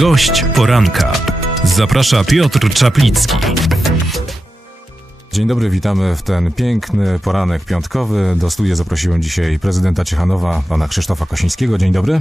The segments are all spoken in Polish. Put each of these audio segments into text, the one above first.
Gość poranka. Zaprasza Piotr Czaplicki. Dzień dobry, witamy w ten piękny poranek piątkowy. Do studia zaprosiłem dzisiaj prezydenta Ciechanowa, pana Krzysztofa Kosińskiego. Dzień dobry.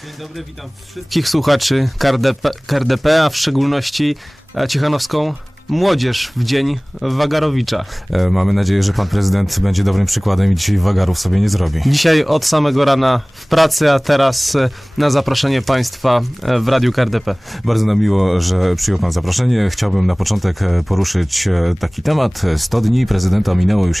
Dzień dobry, witam wszystkich słuchaczy KRDP, KRDP a w szczególności e, ciechanowską młodzież w dzień Wagarowicza. E, mamy nadzieję, że pan prezydent będzie dobrym przykładem i dzisiaj wagarów sobie nie zrobi. Dzisiaj od samego rana w pracy, a teraz e, na zaproszenie Państwa e, w Radiu KRDP. Bardzo nam miło, że przyjął pan zaproszenie. Chciałbym na początek e, poruszyć taki temat. 100 dni prezydenta minęło już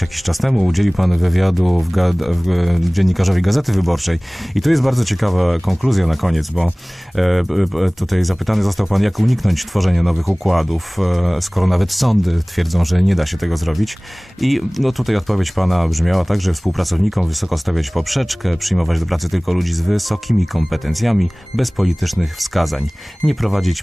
jakiś czas temu. Udzielił pan wywiadu w, ga- w dziennikarzowi Gazety Wyborczej. I tu jest bardzo ciekawa konkluzja na koniec, bo e, tutaj zapytany został pan, jak uniknąć tworzenia nowych układów, e, skoro nawet sądy twierdzą, że nie da się tego zrobić. I no tutaj odpowiedź pana brzmiała tak, że współpracownikom wysoko stawiać poprzeczkę, przyjmować do pracy tylko ludzi z wysokimi kompetencjami, bez politycznych wskazań, nie prowadzić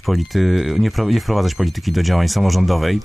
polity, nie, pro, nie wprowadzać polityki do działań samorządowej.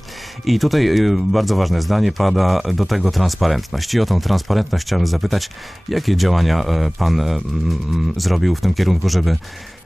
I tutaj y, bardzo ważne zdanie pada do tego transparentność. I o tą transparentność chciałem zapytać, jakie działania e, pan e, mm, zrobił w tym kierunku, żeby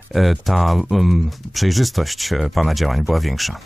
e, ta mm, przejrzystość pana działań była większa.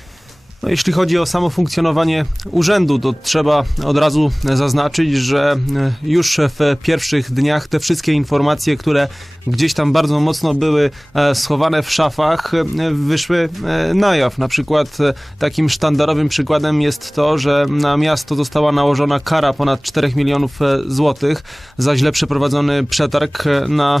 No, jeśli chodzi o samo funkcjonowanie urzędu, to trzeba od razu zaznaczyć, że e, już w pierwszych dniach te wszystkie informacje, które gdzieś tam bardzo mocno były e, schowane w szafach, e, wyszły na jaw. Na przykład takim sztandarowym przykładem jest to, że na miasto została nałożona kara ponad 4 milionów złotych za źle przeprowadzony przetarg na,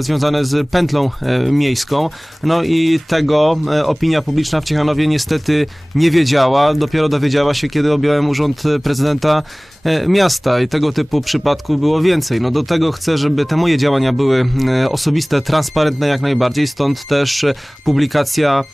związany z pętlą miejską. No i tego opinia publiczna w Ciechanowie niestety nie wiedziała. Dopiero dowiedziała się, kiedy objąłem urząd e, prezydenta e, miasta i tego typu przypadków było więcej. No do tego chcę, żeby te moje działania były e, osobiste, transparentne jak najbardziej, stąd też publikacja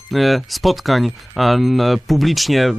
spotkań publicznie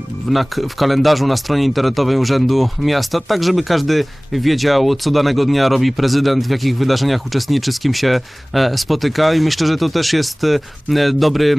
w, kalendarzu na stronie internetowej Urzędu Miasta, tak żeby każdy wiedział, co danego dnia robi prezydent, w jakich wydarzeniach uczestniczy, z kim się spotyka i myślę, że to też jest dobry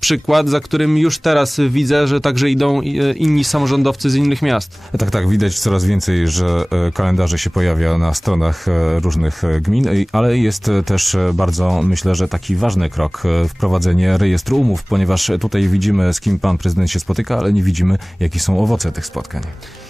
przykład, za którym już teraz widzę, że także idą e, inni samorządowcy z innych miast. Tak, tak, widać coraz więcej, że e, kalendarze się pojawia na stronach e, różnych gmin, ale jest też bardzo, myślę, że taki ważny krok, wprowadzenie rejestru umów, ponieważ tutaj widzimy, z kim pan prezydent się spotyka, ale nie widzimy, jakie są owoce tych spotkań.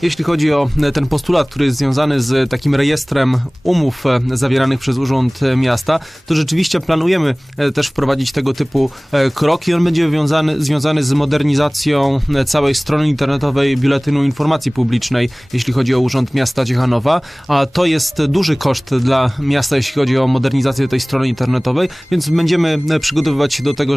Jeśli chodzi o ten postulat, który jest związany z takim rejestrem umów zawieranych przez Urząd Miasta, to rzeczywiście planujemy też wprowadzić tego typu krok i on będzie wiązany, związany z modernizacją całej strony internetowej Biuletynu Informacji Publicznej, jeśli chodzi o Urząd Miasta Ciechanowa, a to jest duży koszt dla miasta, jeśli chodzi o modernizację tej strony internetowej, więc będziemy e, przygotowywać się do tego,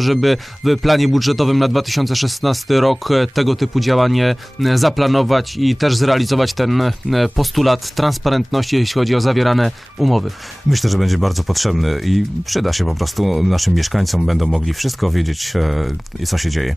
żeby w planie budżetowym na 2016 rok e, tego typu działanie e, zaplanować i też zrealizować ten postulat transparentności, jeśli chodzi o zawierane umowy. Myślę, że będzie bardzo potrzebny i przyda się po prostu naszym mieszkańcom, będą mogli wszystko wiedzieć, co się dzieje.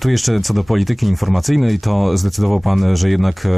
Tu jeszcze co do polityki informacyjnej, to zdecydował pan, że jednak e,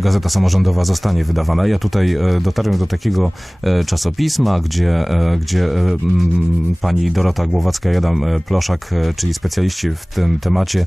Gazeta Samorządowa zostanie wydawana. Ja tutaj e, dotarłem do takiego e, czasopisma, gdzie, gdzie mm, pani Dorota Głowacka i Adam e, Ploszak, czyli specjaliści w tym temacie,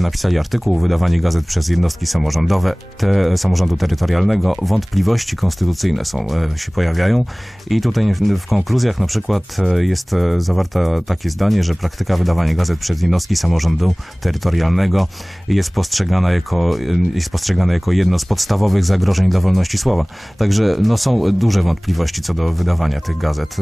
napisali artykuł Wydawanie gazet przez jednostki samorządowe, te samorządu terytorialnego. Wątpliwości konstytucyjne są, się pojawiają i tutaj w, konkluzjach na przykład jest e, zawarta takie zdanie, że praktyka wydawania gazet przez jednostki samorządu terytorialnego jest postrzegana jako, e, jest postrzegana jako jedno z podstawowych zagrożeń dla wolności słowa. Także no, są duże wątpliwości co do wydawania tych gazet.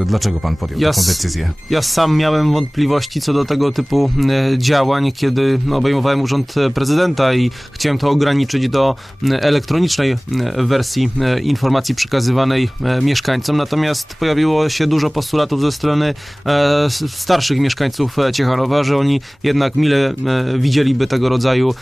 Dlaczego pan podjął Ja taką decyzję? Ja sam miałem wątpliwości co do tego typu e, działań, kiedy no, obejmowałem urząd e, prezydenta i chciałem to ograniczyć do m, elektronicznej wersji e, informacji przekazywanej e, mieszkańcom. Natomiast pojawiło się dużo postulatów ze strony e, starszych mieszkańców e, Ciechanowa, że oni jednak mile e, widzieliby tego rodzaju e,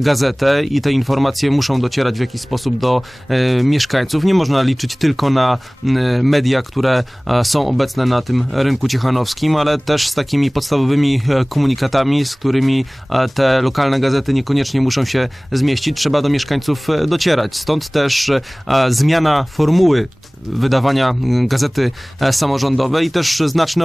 gazetę i te informacje muszą docierać w jakiś sposób do e, mieszkańców. Nie można liczyć tylko na m, media, które e, są obecne na tym rynku ciechanowskim, ale też z takimi podstawowymi e, komunikatami, z którymi e, te lokalne gazety niekoniecznie muszą się zmieścić. Trzeba do mieszkańców e, docierać. Stąd też e, zmiana formuły wydawania mm, gazety e, samorządowej i też znaczne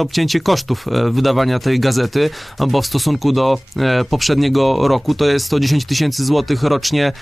obcięcie kosztów e, wydawania tej gazety, bo w stosunku do e, poprzedniego roku to jest 110 tysięcy złotych rocznie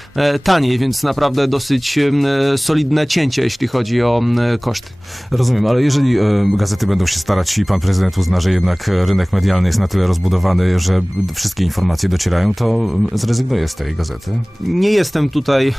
taniej, więc naprawdę dosyć e, solidne cięcie, jeśli chodzi o em, koszty. Rozumiem, ale jeżeli gazety będą się starać i pan prezydent uzna, że jednak rynek medialny jest na tyle rozbudowany, że wszystkie informacje docierają, to zrezygnuje z tej gazety? Nie jestem tutaj,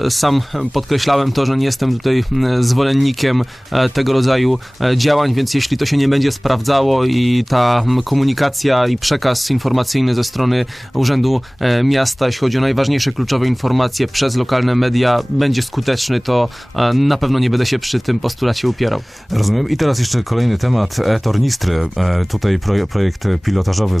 sam podkreślałem to, że nie jestem tutaj m, zwolennikiem e, tego rodzaju e, działań, więc jeśli to się nie będzie sprawdzało i ta komunikacja i przekaz informacyjny ze strony Urzędu e, Miasta, jeśli chodzi o najważniejsze kluczowe informacje przez lokalne media, będzie skuteczny, to na pewno nie będę się przy tym postulacie upierał. Rozumiem. I teraz jeszcze kolejny temat. E-tornistry. Tutaj proje- projekt pilotażowy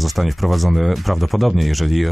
zostanie wprowadzony prawdopodobnie, jeżeli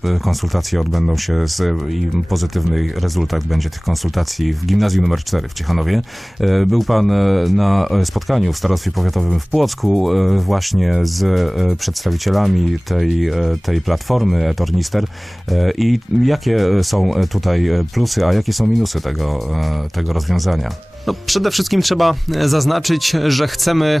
konsultacje odbędą się z, i pozytywny rezultat będzie tych konsultacji w gimnazjum numer 4 w Ciechanowie. E, Był pan e, na e, spotkaniu w Starostwie Powiatowym w Płocku właśnie z przedstawicielami tej, tej platformy e-tornister E, i jakie są tutaj plusy, a jakie są minusy tego, tego rozwiązania? No, przede wszystkim trzeba e, zaznaczyć, że chcemy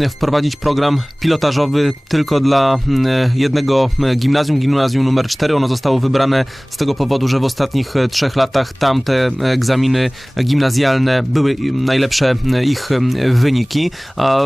e, wprowadzić program pilotażowy tylko dla e, jednego gimnazjum, gimnazjum numer 4. Ono zostało wybrane z tego powodu, że w ostatnich trzech latach tam te e, egzaminy gimnazjalne były najlepsze ich wyniki.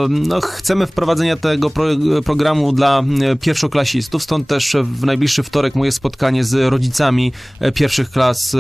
No, chcemy wprowadzenia tego pro, programu dla pierwszoklasistów, stąd też w najbliższy wtorek moje spotkanie z rodzicami pierwszych klas,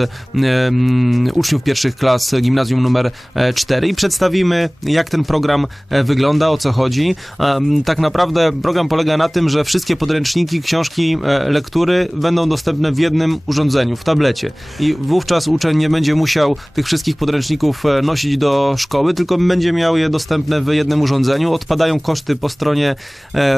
uczniów pierwszych klas gimnazjum numer e, 4 i przedstawimy, jak ten program e, wygląda, o co chodzi. Tak naprawdę program polega na tym, że wszystkie podręczniki, książki, e, lektury będą dostępne w jednym urządzeniu, w tablecie. I wówczas uczeń nie będzie musiał tych wszystkich podręczników e, nosić do szkoły, tylko będzie miał je dostępne w jednym urządzeniu. Odpadają koszty po stronie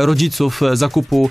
rodziców zakupu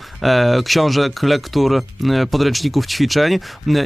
książek, lektur, podręczników, ćwiczeń.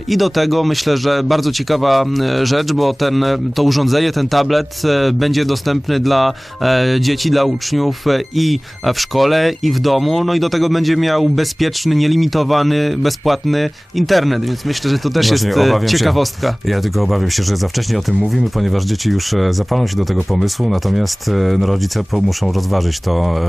I do tego myślę, że bardzo ciekawa rzecz, bo ten, to urządzenie, ten tablet e, będzie dostępny dla e, dzieci, dla uczniów e, i w szkole, i w domu. No i do tego będzie miał bezpieczny, nielimitowany, bezpłatny internet, więc myślę, że to też Właśnie, jest obawiam się- ciekawostka. Ja tylko obawiam się, że za wcześnie o tym mówimy, ponieważ dzieci już zapalą się do tego pomysłu, natomiast no, rodzice muszą rozważyć to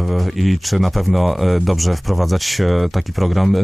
i czy na pewno dobrze wprowadzać taki program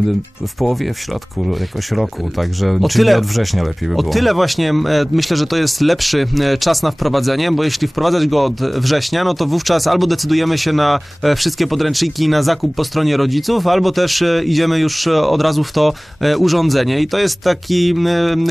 w połowie, w środku jakoś roku, także O czy tyle- od września lepiej by O było. tyle właśnie myślę, że to jest lepszy czas na wprowadzenie, bo jeśli wprowadzać go od września, no to wówczas albo decydujemy się na e, wszystkie podręczniki na zakup po stronie rodziców, albo też e, idziemy już e, od razu w to urządzenie. I to jest taki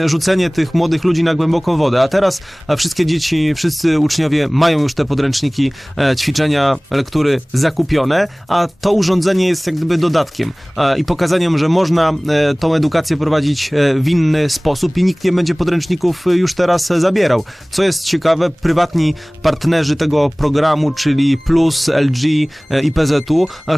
rzucenie tych młodych ludzi na głęboką wodę. A teraz wszystkie dzieci, wszyscy uczniowie mają już te podręczniki, ćwiczenia, lektury zakupione, a to urządzenie jest jak gdyby dodatkiem i pokazaniem, że można tą edukację prowadzić w inny sposób i nikt nie będzie podręczników już teraz zabierał. Co jest ciekawe, prywatni partnerzy tego programu, czyli Plus, LG e, i PZU, e,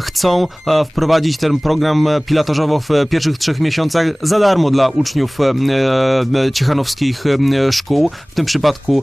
chcą e, wprowadzić ten program pilotażowo w pierwszych trzech miesiącach za darmo dla uczniów ciechanowskich szkół, w tym przypadku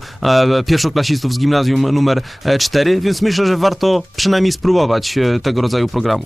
pierwszoklasistów z gimnazjum numer 4, więc myślę, że warto przynajmniej spróbować tego rodzaju programu.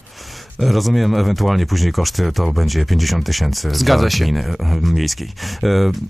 Rozumiem, ewentualnie później koszty to będzie 50 tysięcy Zgadza się. gminy e, miejskiej. E,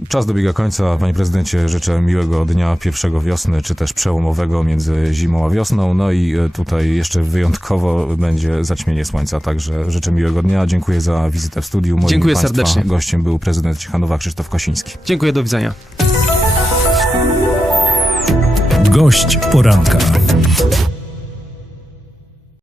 Czas dobiega końca. Panie prezydencie, życzę miłego dnia pierwszego wiosny, czy też przełomowego między zimą a wiosną. No i e, tutaj jeszcze wyjątkowo będzie zaćmienie słońca, także życzę miłego dnia. Dziękuję za wizytę w studiu. Moim Dziękuję państwa serdecznie. Gościem był prezydent Ciechanowa Krzysztof Kosiński. Dziękuję, do widzenia. Gość poranka.